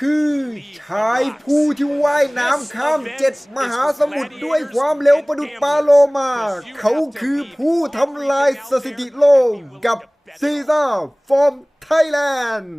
คือชายผู้ที่ว่ายน้ำข้ามเจ็ดมหาสมุทรด้วยความเร็วประดุจปาโลมา เขาคือผู้ทำลายสถิติโลกกับซีซ่าฟอร์มไทยแลนด์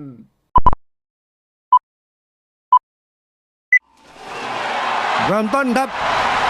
เริ่มต้นครับ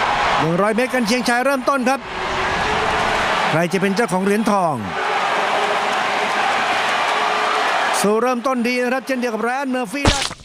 100 เมตรกันเชียงชายเริ่มต้นครับ ใครจะเป็นเจ้าของเหรียญทอง สู่เริ่มต้นดีนะครับ เช่นเดียวกับไรนเมอร์ฟี่ได้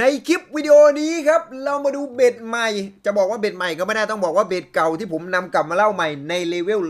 ในคลิปวิดีโอนี้ครับ เรามาดูเบ็ดใหม่ จะบอกว่าเบ็ดใหม่ก็ไม่ได้ต้องบอกว่าเบ็ดเก่าที่ผมนำกลับมาเล่าใหม่ในเลเวล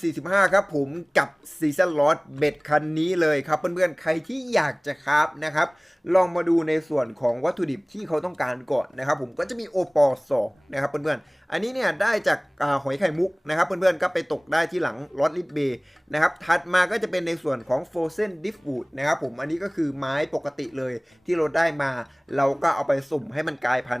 145 ครับผมกับซีซันลอสเบ็ดคันนี้เลยครับเพื่อนๆ ใครที่อยากจะครับนะครับ ลองมาดูในส่วนของวัตถุดิบที่เขาต้องการก่อนนะครับ ผมก็จะมีโอปอสองนะครับเพื่อนๆ อันนี้เนี่ยได้จากอหอยไข่มุกนะครับเพื่อนๆ ก็ไปตกได้ที่หลังลอตลิทเบย์นะครับถัดมาก็จะเป็นในส่วนของโฟเซนดิฟวูดนะครับผมอันนี้ก็คือไม้ปกติเลยที่เราได้มา เราก็เอาไปสุ่มให้มันกลายพัน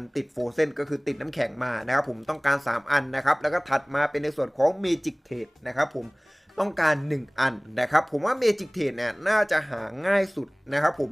ธุ์ติดโฟเซนก็คือติดน้ำแข็งมานะครับผมต้องการ 3 อันนะครับแล้วก็ถัดมาเป็นในส่วนของเมจิกเทดนะครับผมต้องการ 1 อันนะครับผมว่าเมจิกเทดเนี่ยน่าจะหาง่ายสุดนะครับผม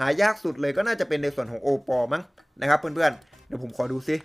หายากสุดเลยก็น่าจะเป็นในส่วนของโอปอมั้งนะครับเพื่อนๆเดี๋ยวผมขอดูซิ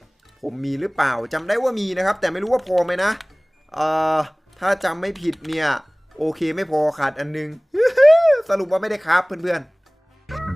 ผมมีหรือเปล่าจำได้ว่ามีนะครับ แต่ไม่รู้ว่าพอไหมนะเอ่อถ้าจำไม่ผิดเนี่ย โอเคไม่พอขาดอันนึง สรุปว่าไม่ได้ครับเพื่อน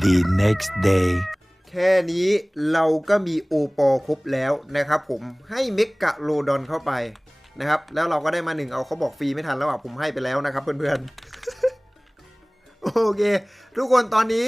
The next day ๆแค่นี้เราก็มีโอปอครบแล้วนะครับผมให้เมกะโลดอนเข้าไปนะครับ แล้วเราก็ได้มาหนึ่งเอาเขาบอกฟรีไม่ทันแล้วอะผมให้ไปแล้วนะครับเพื่อนๆ โอเค ทุกคนตอนนี้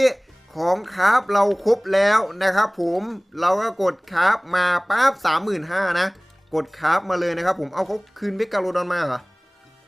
ของคราฟเราครบแล้วนะครับผมเราก็กดคราฟมาปั๊บสามหมื่นห้านะ กดคราฟมาเลยนะครับผมเอาเขาคืนเบกาโลดอนมาเหรอ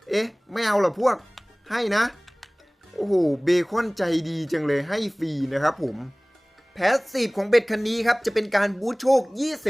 เอ๊ะ ไม่เอาหรอพวกให้นะ โอ้โหเบคอนใจดีจังเลยให้ฟรีนะครับผม แพสซีฟของเบ็ดคันนี้ครับ จะเป็นการบูตโชค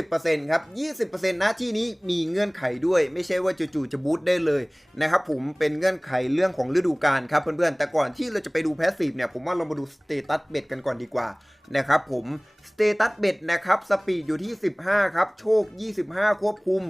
20%ครับ 20%หน้าที่นี้มีเงื่อนไขด้วย ไม่ใช่ว่าจู่ๆจะบูตได้เลยนะครับผมเป็นเงื่อนไขเรื่องของฤดูกาลครับเพื่อนๆ แต่ก่อนที่เราจะไปดูแพสซีฟเนี่ย ผมว่าเรามาดูสเตตัสเบ็ดกันก่อนดีกว่านะครับผมสเตตัสเบ็ดนะครับสปีดอยู่ที่ 15 ครับ โชค 25 ควบคุม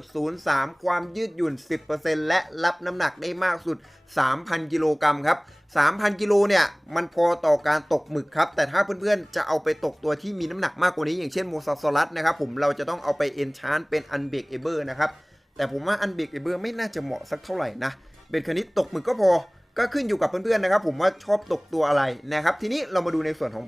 0.03 ความยืดหยุ่น 10%และรับน้ำหนักได้มากสุด 3,000 กิโลกรัมครับ3,000 กิโลเนี่ย มันพอต่อการตกหมึกครับ แต่ถ้าเพื่อนๆ จะเอาไปตกตัวที่มีน้ำหนักมากกว่านี้ อย่างเช่นโมซาซอรัสนะครับผมเราจะต้องเอาไปเอนชานเป็นอันเบกเอเบอร์นะครับ แต่ผมว่าอันเบกเอเบอร์ไม่น่าจะเหมาะสักเท่าไหร่นะ เบ็ดคณิตตกหมึกก็พอ ก็ขึ้นอยู่กับเพื่อนๆนะครับ ผมว่าชอบตกตัวอะไรนะครับ ทีนี้เรามาดูในส่วนของ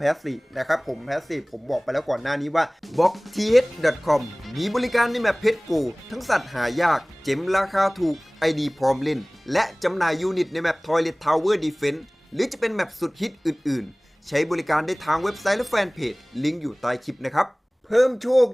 Passive นะครับผม Passive ผมบอกไปแล้วก่อนหน้านี้ว่า b o x t h c o m มีบริการในแมปเพชรกู ทั้งสัตว์หายาก เจ็มราคาถูก ID พร้อมเล่น และจำหน่ายยูนิตในแมป Toilet Tower Defense หรือจะเป็นแมปสุดฮิตอื่นๆ ใช้บริการได้ทางเว็บไซต์และแฟนเพจลิงก์อยู่ใต้คลิปนะครับ เพิ่มโชค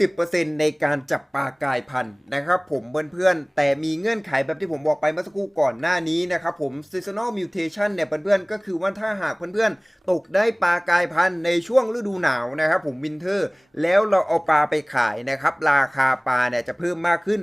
20%ในการจับปลากายพันธุ์นะครับผมเพื่อนๆ แต่มีเงื่อนไขแบบที่ผมบอกไปเมื่อสักครู่ก่อนหน้านี้นะครับผม seasonal mutation เนี่ยเพื่อนๆ ก็คือว่าถ้าหากเพื่อนๆ ตกได้ปลากายพันธุ์ในช่วงฤดูหนาวนะครับผม winter แล้วเราเอาปลาไปขายนะครับ ราคาปลาเนี่ยจะเพิ่มมากขึ้น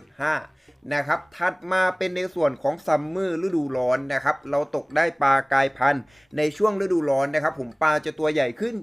2.5 นะครับ ถัดมาเป็นในส่วนของซัมเมอร์ฤดูร้อนนะครับ เราตกได้ปลากายพันธุ์ในช่วงฤดูร้อนนะครับ ผมปลาจะตัวใหญ่ขึ้น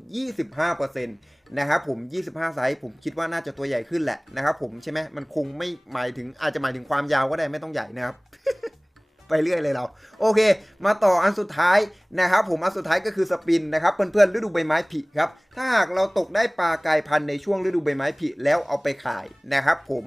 25%นะครับผม 25 ไซส์ผมคิดว่าน่าจะตัวใหญ่ขึ้นแหละนะครับผมใช่ไหมมันคงไม่หมายถึงอาจจะหมายถึงความยาวก็ได้ไม่ต้องใหญ่นะครับ ไปเรื่อยเลยเรา โอเค มาต่ออันสุดท้ายนะครับ ผมอันสุดท้ายก็คือสปินนะครับเพื่อนๆฤดูใบไม้ผลิครับถ้าหากเราตกได้ปลากายพันธุ์ในช่วงฤดูใบไม้ผลิแล้วเอาไปขายนะครับ ผม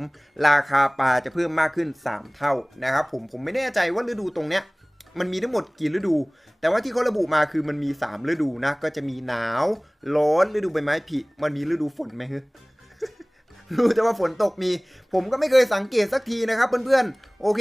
ราคาปลาจะเพิ่มมากขึ้น 3 เท่านะครับ ผมผมไม่แน่ใจว่าฤดูตรงเนี้ยมันมีทั้งหมดกี่ฤดู แต่ว่าที่เขาระบุมาคือมันมี 3 ฤดูนะ ก็จะมีหนาว ร้อน ฤดูใบไม้ผลิ มันมีฤดูฝนไหมฮึรู้แต่ว่าฝนตกมี ผมก็ไม่เคยสังเกตสักทีนะครับเพื่อนๆ โอเค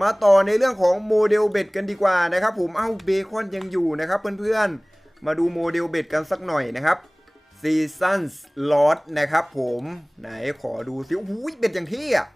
มาต่อในเรื่องของโมเดลเบ็ดกันดีกว่านะครับผมเอ้าเบคอนยังอยู่นะครับเพื่อนๆ มาดูโมเดลเบ็ดกันสักหน่อยนะครับ Seasons Lot นะครับผมไหนขอดูสิโอ้โหเบ็ดอย่างเที่อะ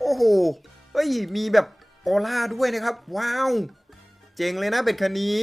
โอ้โหเฮ้ยมีแบบออร่าด้วยนะครับ ว้าว เจ๋งเลยนะเบ็ดคันนี้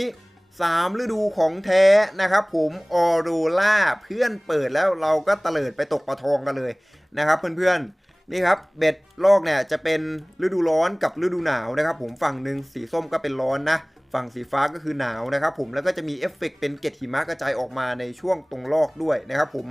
3ฤดูของแท้นะครับผมออโรล่าเพื่อนเปิดแล้วเราก็เตลิดไปตกปลาทองกันเลยนะครับเพื่อนๆ นี่ครับเบ็ดลอกเนี่ยจะเป็นฤดูร้อนกับฤดูหนาวนะครับ ผมฝั่งหนึ่งสีส้มก็เป็นร้อนนะ ฝั่งสีฟ้าก็คือหนาวนะครับผมแล้วก็จะมีเอฟเฟกต์เป็นเกล็ดหิมะกระจายออกมาในช่วงตรงลอกด้วยนะครับผม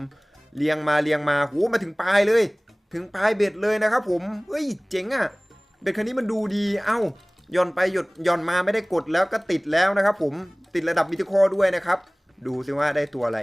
เรียงมาเรียงมาโหมาถึงปลายเลย ถึงปลายเบ็ดเลยนะครับผมเฮ้ยเจ๋งอะ่ะเบ็ดคันนี้มันดูดีเอ้าย่อนไปหยดย่อนมาไม่ได้กดแล้วก็ติดแล้วนะครับผมติดระดับมิติคอด้วยนะครับ ดูซิว่าได้ตัวอะไร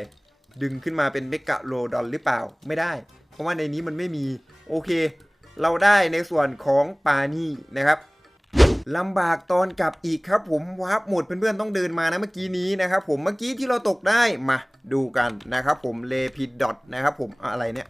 ดึงขึ้นมาเป็นเมกะโลดอนหรือเปล่าไม่ได้ เพราะว่าในนี้มันไม่มี โอเค เราได้ในส่วนของปานี่นะครับลำบากตอนกลับอีกครับ ผมวาร์ปหมดเพื่อนๆต้องเดินมานะเมื่อกี้นี้นะครับผมเมื่อกี้ที่เราตกได้มาดูกันนะครับผมเลพิดดอทนะครับผมอะไรเนี่ย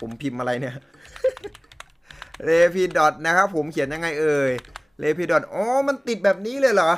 ผมพิมพ์อะไรเนี่ยเลพิดดอทนะครับผมเขียนยังไงเอ่ยเลพิดอทอ๋อมันติดแบบนี้เลยเหรอ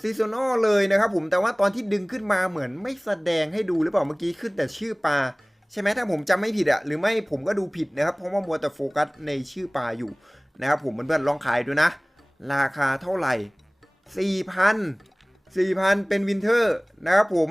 ซีซันอลเลยนะครับผมแต่ว่าตอนที่ดึงขึ้นมาเหมือนไม่แสดงให้ดูหรือเปล่าเมื่อกี้ขึ้นแต่ชื่อปลา ใช่ไหมถ้าผมจำไม่ผิดอะหรือไม่ผมก็ดูผิดนะครับ เพราะว่ามัวแต่โฟกัสในชื่อปลาอยู่นะครับผมเพื่อนๆลองขายดูนะ ราคาเท่าไหร่4,000 4,000เป็นวินเทอร์นะครับผม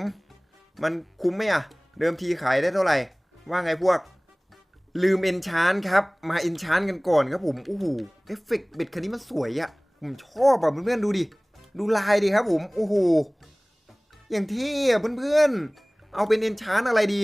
มันคุ้มไหมอะเดิมทีขายได้เท่าไหร่ ว่าไงพวก ลืมเอนชานครับ มาเอนชานกันก่อนครับผมโอ้โหเอฟเฟกต์เบ็ดคันนี้มันสวยอะผมชอบอะเพื่อนๆดูดิ ดูลายดิครับผม โอ้โห อย่างเท่อะเพื่อนๆ เอาเป็นเอนชานอะไรดี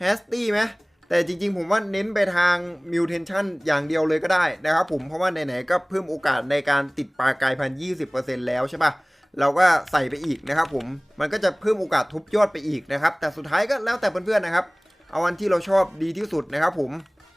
แฮสตี้ไหมแต่จริงๆ ผมว่าเน้นไปทางมิวเทนชันอย่างเดียวเลยก็ได้นะครับผมเพราะว่าไหนๆก็เพิ่มโอกาสในการติดปลากายพันยี่สิบเปอร์เซ็นต์แล้วใช่ปะเราก็ใส่ไปอีกนะครับผมมันก็จะเพิ่มโอกาสทุบยอดไปอีกนะครับ แต่สุดท้ายก็แล้วแต่เพื่อนๆนะครับ เอาอันที่เราชอบดีที่สุดนะครับผม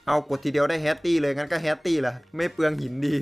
เอากดทีเดียวได้แฮตตี้เลยงั้นก็แฮตตี้ละไม่เปลืองหินดี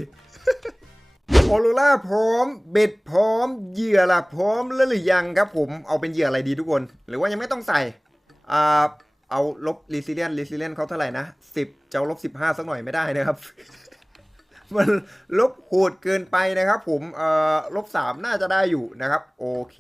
โอโรล่าพร้อม เบ็ดพร้อม เหยื่อละพร้อมแล้วหรือยังครับผมเอาเป็นเหยื่ออะไรดีทุกคน หรือว่ายังไม่ต้องใส่อ่า เอาลบรีซิเลียนรีซิเลียนเขาเท่าไหร่นะ10จะเอาลบ15สักหน่อยไม่ได้นะครับ มันลบโหดเกินไปนะครับ ผมเอ่อลบ3น่าจะได้อยู่นะครับ โอเค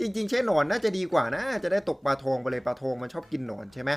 จริง ๆ ใช้หนอนน่าจะดีกว่านะ จะได้ตกปลาทองไปเลยปลาทองมันชอบกินหนอนใช่ไหม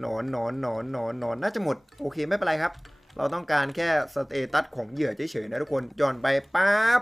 หนอนหนอนหนอนหนอนหนอนน่าจะหมดโอเคไม่เป็นไรครับ เราต้องการแค่สเตตัสของเหยื่อเฉยๆนะทุกคนหย่อนไปปั๊บ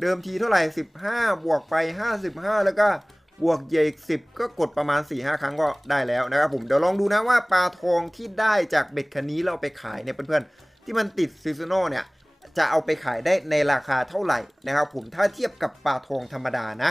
เดิมทีเท่าไหร่ 15 บวกไป 55 แล้วก็ บวกเยอีก10 ก็กดประมาณ 4-5 ครั้งก็ได้แล้วนะครับผมเดี๋ยวลองดูนะว่าปลาทองที่ได้จากเบ็ดคันนี้เราเอาไปขายเนี่ยเพื่อนๆที่มันติดซีซันอลเนี่ยจะเอาไปขายได้ในราคาเท่าไหร่นะครับผมถ้าเทียบกับปลาทองธรรมดานะ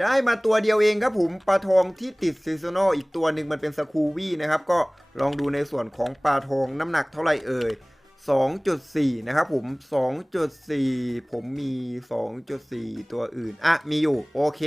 ได้มาตัวเดียวเองครับผมปลาทองที่ติดซีซันอลอีกตัวหนึ่งมันเป็นสคูวี่นะครับก็ลองดูในส่วนของปลาทองน้ำหนักเท่าไหร่เอ่ย2.4 นะครับผม 2.4 ผมมี 2.4 ตัวอื่น อะ มีอยู่ โอเค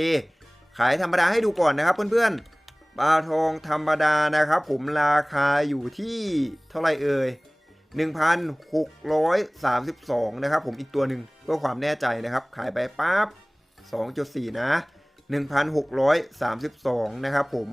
ขายธรรมดาให้ดูก่อนนะครับเพื่อนๆปลาทองธรรมดานะครับ ผมราคาอยู่ที่เท่าไหร่เอ่ย1,632 นะครับ ผมอีกตัวหนึ่งเพื่อความแน่ใจนะครับ ขายไปปั๊บ2.4 นะ 1,632 นะครับผม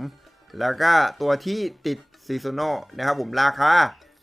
แล้วก็ตัวที่ติดซีซันอลนะครับผมราคา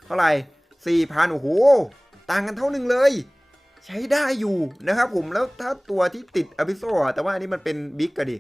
เท่าไหร่ 4,000 โอ้โห ต่างกันเท่าหนึ่งเลย ใช้ได้อยู่นะครับผมแล้วถ้าตัวที่ติดอ p ิโซะแต่ว่าอันนี้มันเป็นบิ๊กอะดิ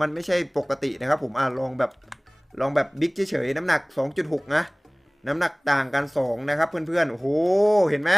มันไม่ใช่ปกตินะครับผมอะลองแบบลองแบบบิ๊กเฉยๆน้ำหนัก 2.6 นะ น้ำหนักต่างกัน 2 นะครับ เพื่อนๆ โอ้โห เห็นไหม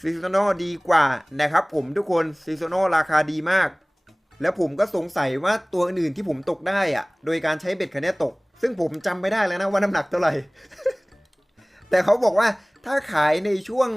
ซีซันอลดีกว่านะครับผมทุกคนซีซันอลราคาดีมาก แล้วผมก็สงสัยว่าตัวอื่นที่ผมตกได้อะโดยการใช้เบ็ดคันนี้ตก ซึ่งผมจำไม่ได้แล้วนะว่าน้ำหนักเท่าไหร่ แต่เขาบอกว่าถ้าขายในช่วง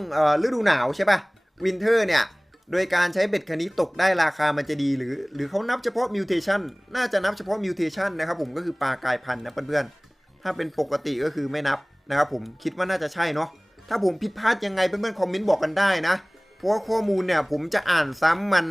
ฤดูหนาวใช่ปะวินเทอร์เนี่ย โดยการใช้เบ็ดคันนี้ตกได้ราคามันจะดีหรือ หรือเขานับเฉพาะมิวเทชันน่าจะนับเฉพาะมิวเทชันนะครับผมก็คือปลากายพันธุ์นะเพื่อนๆถ้าเป็นปกติก็คือไม่นับนะครับผมคิดว่าน่าจะใช่เนาะถ้าผมผิดพลาดยังไงเพื่อนๆคอมเมนต์บอกกันได้นะ เพราะว่าข้อมูลเนี่ยผมจะอ่านซ้ำมัน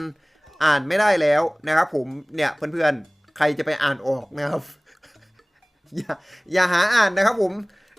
อ่านไม่ได้แล้วนะครับผมเนี่ยเพื่อนๆใครจะไปอ่านออกนะครับอย่าอย่าหาอ่านนะครับผม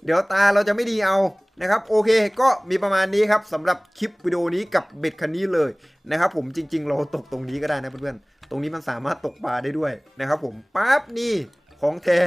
เดี๋ยวตาเราจะไม่ดีเอานะครับโอเคก็มีประมาณนี้ครับสำหรับคลิปวิดีโอนี้กับเบ็ดคันนี้เลยนะครับผมจริง ๆ เราตกตรงนี้ก็ได้นะเพื่อนๆตรงนี้มันสามารถตกปลาได้ด้วยนะครับผมปั๊บนี่ของแท้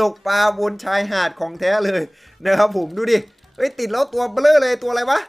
ตกปลาบนชายหาดของแท้เลยนะครับผมดูดิเอ้ยติดแล้วตัวเบลอเลยตัวอะไรวะ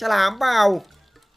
ฉลามเปล่า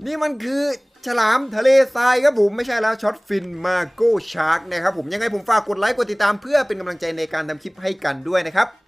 นี่มันคือฉลามทะเลทรายครับผมไม่ใช่แล้วช็อตฟินมาโก้ชาร์กนะครับผมยังไงผมฝากกดไลค์กดติดตามเพื่อเป็นกำลังใจในการทำคลิปให้กันด้วยนะครับ